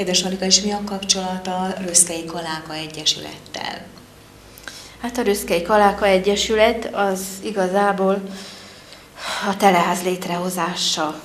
Kedves Marika, és mi a kapcsolata a Röszkei Kaláka Egyesülettel? Hát a Röszkei Kaláka Egyesület az igazából a teleház létrehozása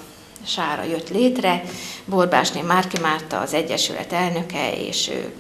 sára jött létre. Borbásné Márki Márta az Egyesület elnöke, és ő,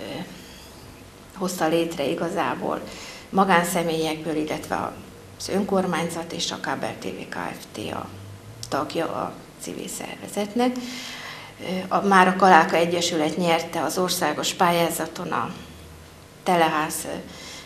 ő hozta létre igazából magánszemélyekből, illetve az önkormányzat és a Kábel TV Kft. a tagja a civil szervezetnek. A, már a Kaláka Egyesület nyerte az országos pályázaton a teleház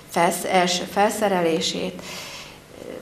felsz, első felszerelését,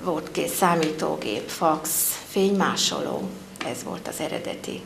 volt két számítógép, fax, fénymásoló, ez volt az eredeti.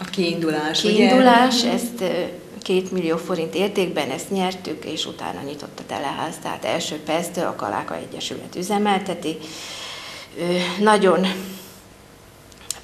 A kiindulás, Kiindulás, ugye? ezt két millió forint értékben ezt nyertük, és utána nyitott a teleház, tehát első perctől a Kaláka Egyesület üzemelteti. Nagyon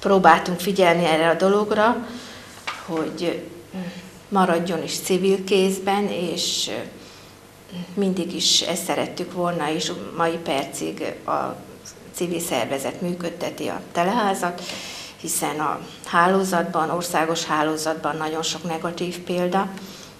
próbáltunk figyelni erre a dologra, hogy maradjon is civil kézben, és mindig is ezt szerettük volna, és mai percig a civil szervezet működteti a teleházat, hiszen a hálózatban, országos hálózatban nagyon sok negatív példa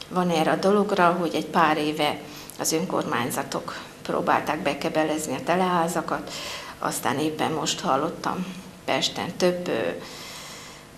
van erre a dologra, hogy egy pár éve az önkormányzatok próbálták bekebelezni a teleházakat, aztán éppen most hallottam Pesten több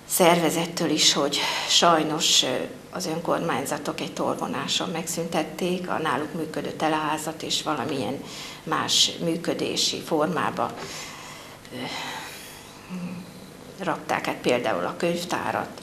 szervezettől is, hogy sajnos az önkormányzatok egy torvonáson megszüntették a náluk működő teleházat, és valamilyen más működési formába rakták át például a könyvtárat,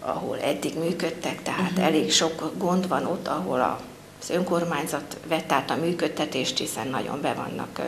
ahol eddig működtek, tehát uh-huh. elég sok gond van ott, ahol az önkormányzat vett át a működtetést, hiszen nagyon be vannak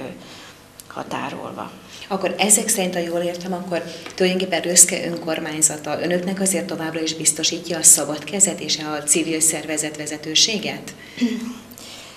határolva. Akkor ezek szerint, ha jól értem, akkor tulajdonképpen Röszke önkormányzata önöknek azért továbbra is biztosítja a szabad kezet és a civil szervezet vezetőséget?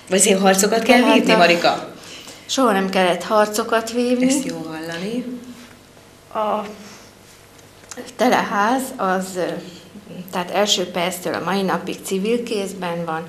Vagy azért harcokat kell Tehát vívni, Marika? Soha nem kellett harcokat vívni. Ezt jó hallani. A teleház az, tehát első perctől a mai napig civil kézben van,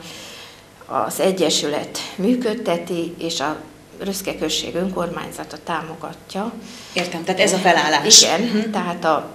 az Egyesület működteti, és a Röszke község önkormányzata támogatja. Értem, tehát ez a felállás. Igen, uh-huh. tehát a,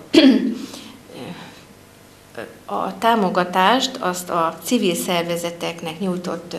a támogatást azt a civil szervezeteknek nyújtott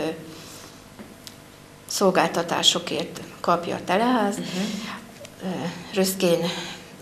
szolgáltatásokért kapja a teleház. Uh-huh. Röszkén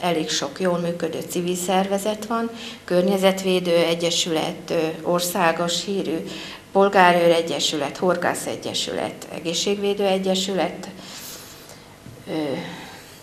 elég sok jól működő civil szervezet van, környezetvédő egyesület, országos hírű Polgárőr Egyesület, Horgász Egyesület, Egészségvédő Egyesület,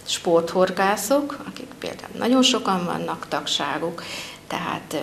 sporthorgászok, akik például nagyon sokan vannak, tagságuk, tehát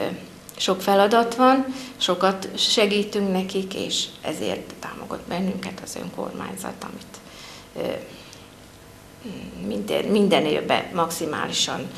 sok feladat van, sokat segítünk nekik, és ezért támogat bennünket az önkormányzat, amit minden, évben maximálisan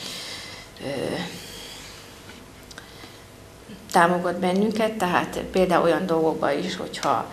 támogat bennünket, tehát például olyan dolgokban is, hogyha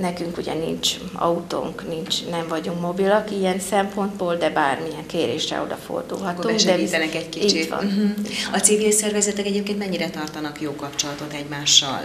nekünk ugye nincs autónk, nincs, nem vagyunk mobilak ilyen szempontból, de bármilyen kérésre odafordulhatunk. De egy kicsit. Így van. Uh-huh. A civil szervezetek egyébként mennyire tartanak jó kapcsolatot egymással?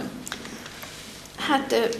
Hát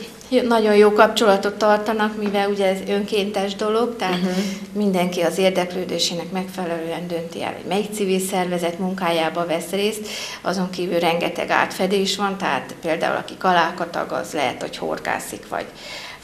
nagyon jó kapcsolatot tartanak, mivel ugye ez önkéntes dolog, tehát uh-huh. mindenki az érdeklődésének megfelelően dönti el, hogy melyik civil szervezet munkájába vesz részt, azon kívül rengeteg átfedés van, tehát például aki kalákatag, az lehet, hogy horgászik, vagy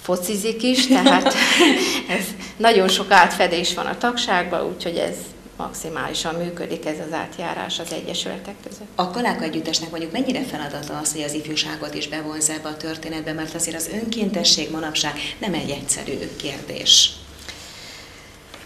focizik is, tehát ez nagyon sok átfedés van a tagságban, úgyhogy ez maximálisan működik ez az átjárás az egyesületek között. A Kaláka Együttesnek mondjuk mennyire feladata az, hogy az ifjúságot is bevonza ebbe a történetbe, mert azért az önkéntesség manapság nem egy egyszerű kérdés.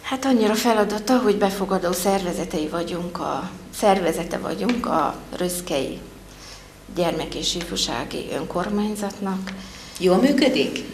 Hát annyira feladata, hogy befogadó szervezetei vagyunk, a szervezete vagyunk a Röszkei Gyermek és Ifjúsági Önkormányzatnak. Jól működik?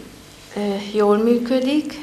Jól működik,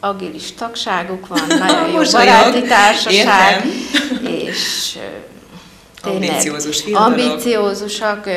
agilis tagságuk van, nagyon jó baráti társaság, és tényleg ambiciózus ambiciózusak.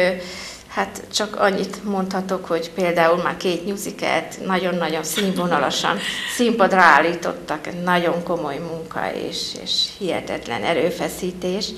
Hát csak annyit mondhatok, hogy például már két musicalt nagyon-nagyon színvonalasan színpadra állítottak, nagyon komoly munka és, és hihetetlen erőfeszítés,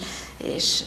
és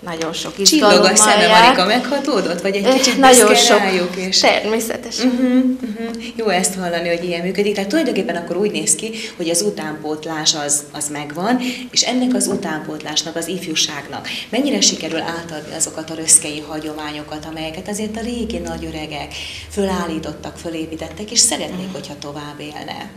nagyon sok izgalommal Csillog a szeme, Marika, meghatódott? Vagy egy kicsit Nagyon sok, rájuk? És... természetesen. Uh-huh, uh-huh. Jó ezt hallani, hogy ilyen működik. Tehát tulajdonképpen akkor úgy néz ki, hogy az utánpótlás az, az megvan, és ennek az utánpótlásnak, az ifjúságnak mennyire sikerül átadni azokat a röszkei hagyományokat, amelyeket azért a régi nagy öregek fölállítottak, fölépítettek, és szeretnék, hogyha tovább élne.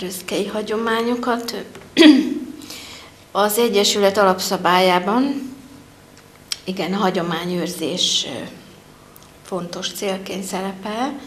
Röszkei hagyományokat az Egyesület alapszabályában igen, a hagyományőrzés fontos célként szerepel,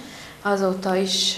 azóta is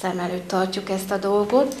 szem előtt tartjuk ezt a dolgot.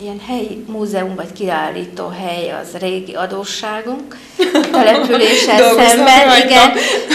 Ilyen helyi múzeum vagy kiállító hely az régi adósságunk, a településsel szemben, rajta. igen,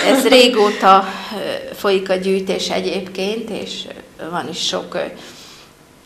ez régóta folyik a gyűjtés egyébként, és van is sok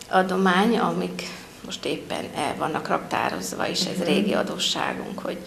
adomány, amik most éppen el vannak raktározva, és ez mhm. régi adósságunk, hogy,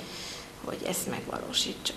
hogy ezt megvalósítsuk.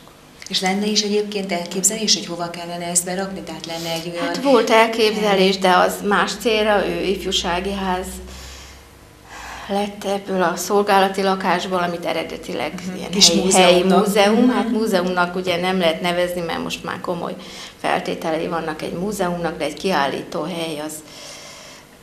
És lenne is egyébként elképzelés, hogy hova kellene ezt berakni? Tehát lenne egy olyan... Hát volt elképzelés, de az más célra, ő ifjúsági ház lett ebből a szolgálati lakásból, amit eredetileg uh-huh. ilyen Kis helyi, helyi múzeum. Uh-huh. Hát múzeumnak ugye nem lehet nevezni, mert most már komoly feltételei vannak egy múzeumnak, de egy kiállító hely az,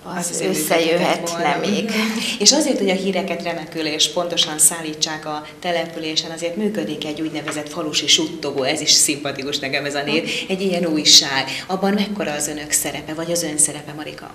az, az összejöhetne még. És azért, hogy a híreket remekül és pontosan szállítsák a településen, azért működik egy úgynevezett falusi suttogó, ez is szimpatikus nekem ez a név, egy ilyen újság. Abban mekkora az önök szerepe, vagy az ön szerepe, Marika?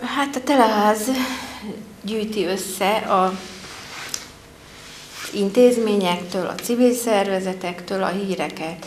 Hát a teleház gyűjti össze a intézményektől, a civil szervezetektől a híreket,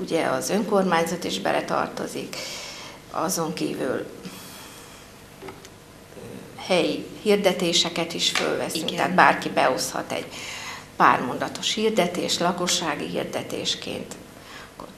ugye az önkormányzat is beletartozik, azon kívül helyi hirdetéseket is fölveszünk, Igen. tehát bárki behozhat egy pármondatos hirdetés, lakossági hirdetésként,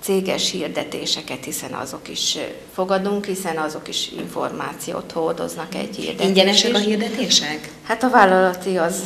céges hirdetéseket, hiszen azok is fogadunk, hiszen azok is információt hordoznak egy hirdetésre. Ingyenesek a hirdetések? Hát a vállalati az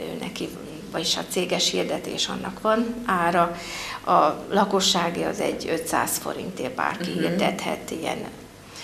ő neki, vagyis a céges hirdetés annak van ára, a lakossági az egy 500 forintért bárki uh-huh. hirdethet ilyen.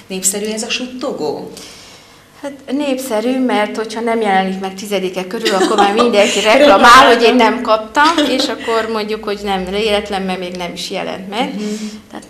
Népszerű ez a suttogó? Hát népszerű, mert hogyha nem jelenik meg tizedike körül, akkor már mindenki reklamál, hogy én nem kaptam, és akkor mondjuk, hogy nem véletlen, mert még nem is jelent meg. Uh-huh. Tehát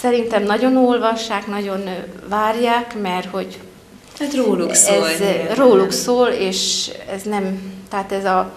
szerintem nagyon olvassák, nagyon várják, mert hogy Hát róluk szól. Ez róluk szól, és ez nem, tehát ez a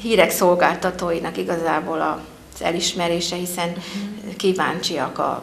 hírek szolgáltatóinak igazából az elismerése, hiszen uh-huh. kíváncsiak a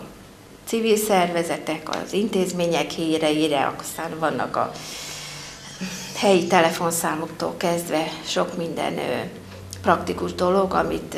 civil szervezetek, az intézmények híreire, aztán vannak a helyi telefonszámoktól kezdve sok minden praktikus dolog, amit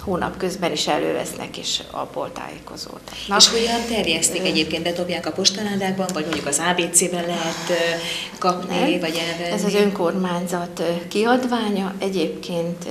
hónap közben is elővesznek, és abból tájékozódnak. És hogyan terjesztik egyébként? Bedobják a postaládákban, vagy mondjuk az ABC-ben lehet kapni, Nem. vagy elvenni? Ez az önkormányzat kiadványa egyébként,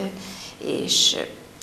és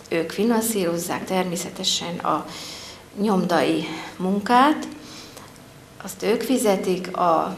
ők finanszírozzák természetesen a nyomdai munkát, azt ők fizetik, a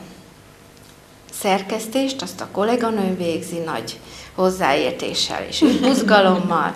szerkesztést, azt a kolléganőm végzi nagy hozzáértéssel és buzgalommal,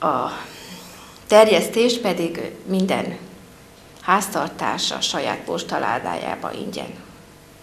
a terjesztést pedig minden háztartás a saját postaládájába ingyen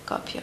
kapja.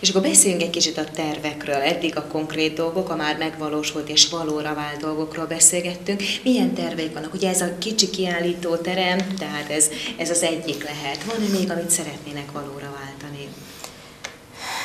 És akkor beszéljünk egy kicsit a tervekről. Eddig a konkrét dolgok, a már megvalósult és valóra vált dolgokról beszélgettünk. Milyen terveik vannak? Ugye ez a kicsi kiállító terem, tehát ez, ez az egyik lehet. Van-e még, amit szeretnének valóra váltani?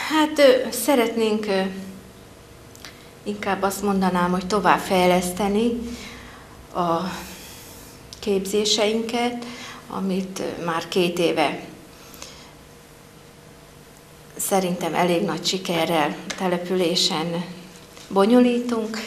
Hát szeretnénk inkább azt mondanám, hogy tovább fejleszteni a képzéseinket, amit már két éve szerintem elég nagy sikerrel településen bonyolítunk.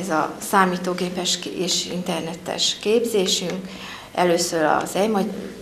Ez a számítógépes és internetes képzésünk. Először az e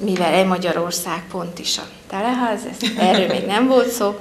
mivel e-Magyarország pont is a teleház, ez, erről még nem volt szó,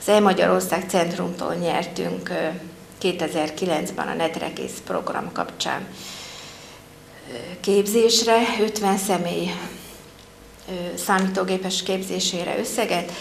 az e-Magyarország Centrumtól nyertünk 2009-ben a Netregész program kapcsán képzésre, 50 személy számítógépes képzésére összeget,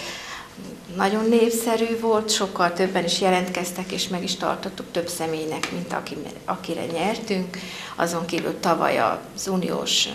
nagyon népszerű volt, sokkal többen is jelentkeztek, és meg is tartottuk több személynek, mint aki, akire nyertünk. Azon kívül tavaly az uniós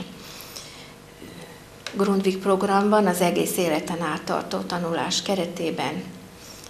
Grundvik programban az egész életen át tartó tanulás keretében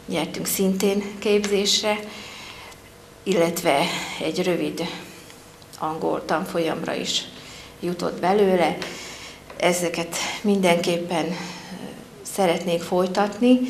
nyertünk szintén képzésre, illetve egy rövid angol tanfolyamra is jutott belőle. Ezeket mindenképpen szeretnék folytatni.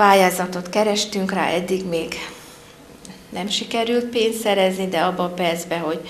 Pályázatot kerestünk rá, eddig még nem sikerült pénzt szerezni, de abban a percben, hogy,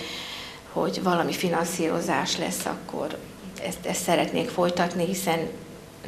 hogy valami finanszírozás lesz, akkor ezt, ezt szeretnék folytatni, hiszen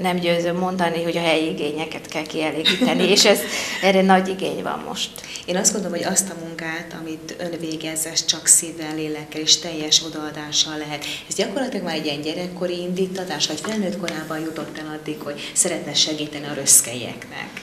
nem győzöm mondani, hogy a helyi igényeket kell kielégíteni, és ez, erre nagy igény van most. Én azt gondolom, hogy azt a munkát, amit ön végez, ez csak szívvel, lélekkel és teljes odaadással lehet. Ez gyakorlatilag már egy ilyen gyerekkori indítatás, vagy felnőtt korában jutott el addig, hogy szeretne segíteni a röszkeieknek.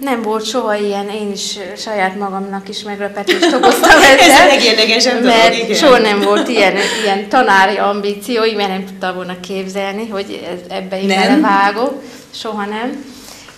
Nem volt soha ilyen, én is saját magamnak is meglepetést okoztam ezzel. Ez a legérdegesebb mert dolog, igen. soha nem volt ilyen, ilyen tanári ambíciói, mert nem tudtam volna képzelni, hogy ebbe én belevágok. Soha nem.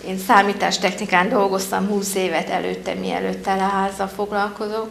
Én számítástechnikán dolgoztam 20 évet előtte, mielőtt teleházzal foglalkozok,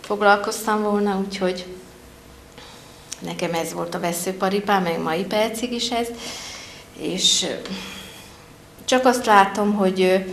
foglalkoztam volna, úgyhogy nekem ez volt a veszőparipám, meg mai percig is ez. És csak azt látom, hogy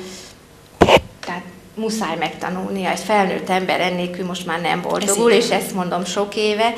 tehát muszáj megtanulni, egy felnőtt ember ennélkül most már nem boldogul, és ezt mondom sok éve,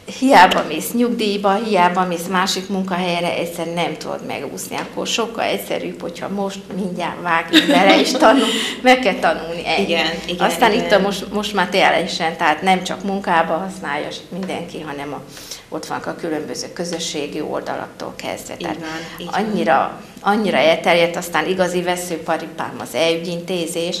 hiába mész nyugdíjba, hiába mész másik munkahelyre, egyszer nem tudod megúszni, akkor sokkal egyszerűbb, hogyha most mindjárt vágjunk bele, és tanul, meg kell tanulni ennyi. Igen, igen, Aztán igen. itt a most, most már teljesen, tehát nem csak munkába használja mindenki, hanem a, ott vannak a különböző közösségi oldalaktól kezdve. Tehát van, annyira, annyira elterjedt, aztán igazi veszőparipám az elügyintézés,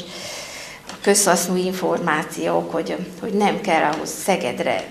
közhasznú információk, hogy, hogy nem kell ahhoz Szegedre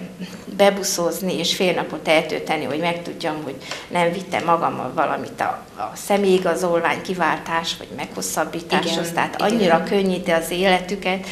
bebuszozni és fél napot eltölteni, hogy megtudjam, hogy nem vittem magammal valamit a, a személyigazolvány kiváltás vagy meghosszabbításhoz. Tehát annyira igen. könnyíti az életüket,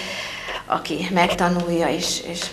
aki megtanulja, és, és,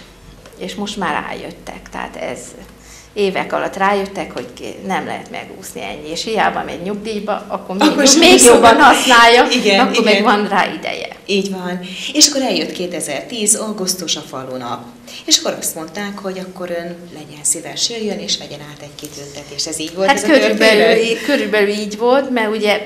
és most már rájöttek. Tehát ez, évek alatt rájöttek, hogy nem lehet megúszni ennyi, és hiába megy nyugdíjba, akkor még, akkor még jobban használja, igen, akkor igen. még van rá ideje. Így van. És akkor eljött 2010. augusztus a falunap. És akkor azt mondták, hogy akkor ön legyen szíves, jöjjön és vegyen át egy kitüntetés. Ez így volt? Hát ez körülbelül, így, körülbelül így volt, mert ugye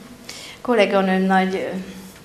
kolléganőm nagy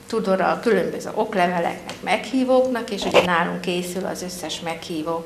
tudora a különböző okleveleknek, meghívóknak, és ugye nálunk készül az összes meghívó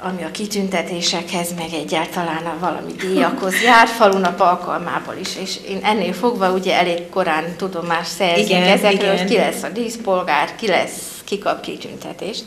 ami a kitüntetésekhez, meg egyáltalán a valami díjakhoz jár, falunap alkalmából is. És én ennél fogva ugye elég korán tudomást szerzünk igen, ezekről, igen. hogy ki lesz a díszpolgár, ki lesz, ki kap kitüntetést.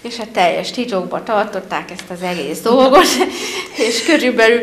És hát teljes titokba tartották ezt az egész dolgot, és körülbelül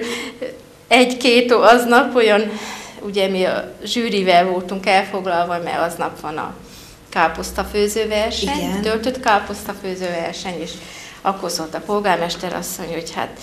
egy-két aznap olyan, ugye mi a zsűrivel voltunk elfoglalva, mert aznap van a káposztafőzőverseny, Igen. töltött káposztafőzőverseny, és akkor szólt a polgármester asszony, hogy hát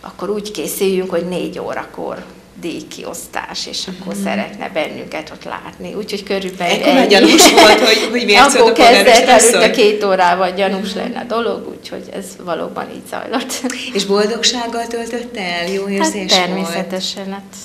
akkor úgy készüljünk, hogy négy órakor díjkiosztás, és akkor uh-huh. szeretne bennünket ott látni. Úgyhogy körülbelül Ekkor egy... gyanús volt, hogy, hogy miért Akkor kezdett előtte két órával gyanús uh-huh. lenne a dolog, úgyhogy ez valóban így zajlott. És boldogsággal töltötte el? Jó érzés hát természetesen, volt? hát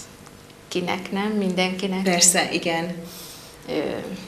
kinek nem, mindenkinek. Persze, igen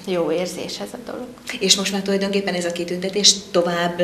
jó érzés ez a dolog. És most már tulajdonképpen ez a kitüntetés tovább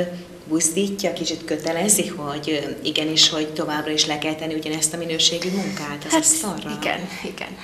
buzdítja, kicsit kötelezi, hogy igenis, hogy továbbra is le kell tenni ugyanezt a minőségű munkát az hát, asztalra? Igen, igen.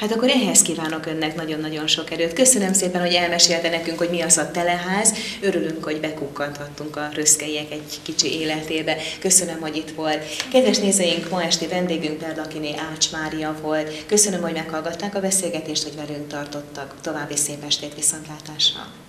Hát akkor ehhez kívánok önnek nagyon-nagyon sok erőt. Köszönöm szépen, hogy elmesélte nekünk, hogy mi az a teleház. Örülünk, hogy bekukkanthattunk a röszkeiek egy kicsi életébe. Köszönöm, hogy itt volt. Kedves nézőink, ma esti vendégünk Perlakiné Ács Mária volt. Köszönöm, hogy meghallgatták a beszélgetést, hogy velünk tartottak. További szép estét viszontlátásra!